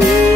Ooh.